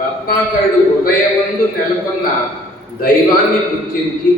రత్నాకరుడు హృదయమందు నెలకొన్న దైవాన్ని గుర్తించి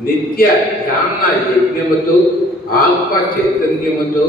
నిత్య ధ్యాన యజ్ఞముతో ఆత్మ చైతన్యముతో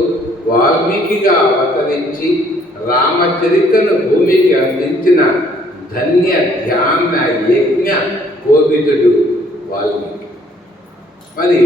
వాల్మీకిగా అవతరించి రామచరితను భూమికి అందించిన ధన్య ధ్యాన యజ్ఞ కోవిదుడు వాల్మీకి. మరి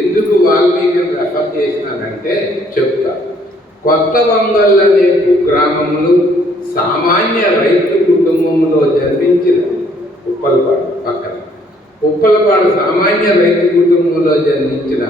ఎందుకు వాల్మీకిని రెఫర్ చేసినానంటే చెప్తా. కొత్త వంగల్ అనే కుగ్రామంలో సామాన్య రైతు కుటుంబంలో జన్మించిన ఉప్పలపాడు పక్కన. ఉప్పలపాడు సామాన్య రైతు కుటుంబంలో జన్మించిన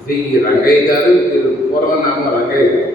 శ్రీ రంగయ్య గారు వీరు పూర్వనామ రంగయ్య గారు.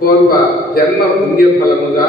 పూర్వ జన్మ పుణ్యఫలముగా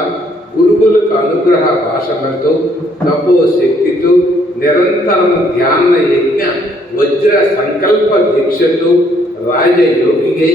గురువులకు అనుగ్రహ భాషలతో తపో శక్తితో నిరంతరం ధ్యాన యజ్ఞ వజ్ర సంకల్ప దీక్షతో రాజయోగిగై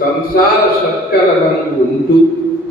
సంసార సత్కరమందు ఉంటూ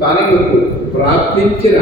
తనకు ప్రాప్తించిన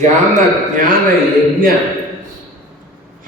ధ్యాన జ్ఞాన యజ్ఞ.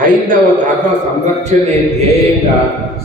హైందవ ధర్మ సంరక్షణే ధ్యేయంగా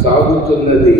సాగుతున్నది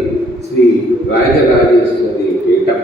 శ్రీ రాజరాజేశ్వరి పీఠం.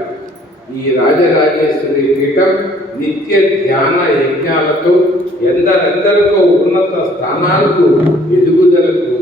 ఈ రాజరాజేశ్వరి పీఠం నిత్య ధ్యాన యజ్ఞాలతో ఎందరెందరికో ఉన్నత స్థానాలకు ఎదుగుదలకు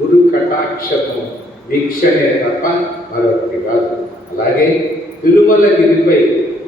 గురు కటాక్షము వీక్షణే తప్ప మరొకటి కాదు. అలాగే తిరుమలగిరిపై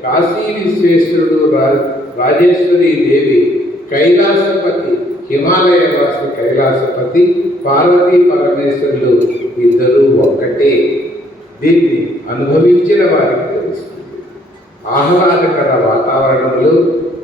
కాశీ విశ్వేశ్వరుడు రాజు రాజేశ్వరి దేవి కైలాసపతి హిమాలయ వాసి కైలాసపతి పార్వతీ పరమేశ్వరులు ఇద్దరూ ఒక్కటే. దీన్ని అనుభవించిన వారికి తెలుస్తుంది. ఆహ్లాదకర వాతావరణంలో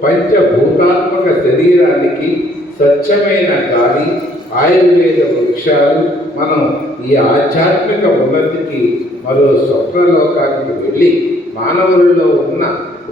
పంచభూతాత్మక శరీరానికి స్వచ్ఛమైన గాలి ఆయుర్వేద వృక్షాలు మనం ఈ ఆధ్యాత్మిక ఉన్నతికి మరో స్వప్నలోకానికి వెళ్ళి మానవుల్లో ఉన్న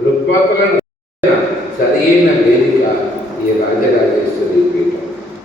రుగ్మతలను సరైన వేదిక ఈ రాజరాజేశ్వరి పీఠం.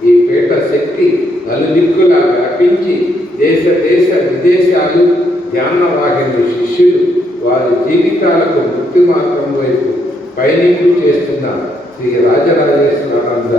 ఈ పీఠ శక్తి నలుదిక్కులా వ్యాపించి దేశ దేశ విదేశాలు ధ్యానవాహిని శిష్యులు వారి జీవితాలకు ముక్తి మార్గం వైపు పయనింపు చేస్తున్న శ్రీ రాజరాజేశ్వరానంద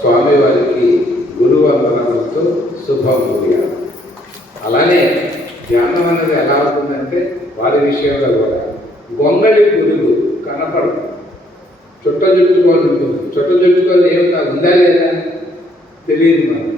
స్వామి వారికి గురువందనములతో అలానే ధ్యానం అనేది ఎలా ఉంటుందంటే వారి విషయంలో కూడా. గొంగళి పురుగు కనపడదు. చుట్టాలు చుట్టుకొని ఉంటుంది చుట్ట చుట్టుకొని ఏమిటా ఉందా లేదా? తెలియదు మనం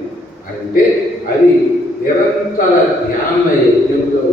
అంటే అది నిరంతర ధ్యాన యజ్ఞంలో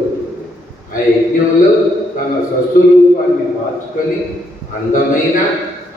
ఆ యజ్ఞంలో తన స్వస్వరూపాన్ని మార్చుకొని అందమైన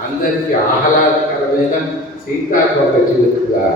అందరికీ ఆహ్లాదకరమైన సీతాకోక చిలుకగా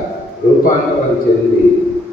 రూపాంతరం చెంది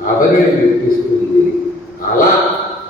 అవనిని వినిపిస్తుంది అలా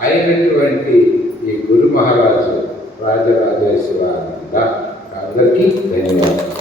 అయినటువంటి ఈ గురు మహారాజు రాజరాజేశ్వరానంద అందరికీ ధన్యవాదాలు